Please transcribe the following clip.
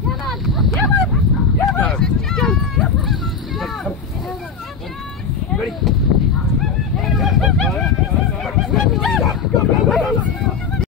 Come on. Come on. Come on. Come on! Come on. Ready?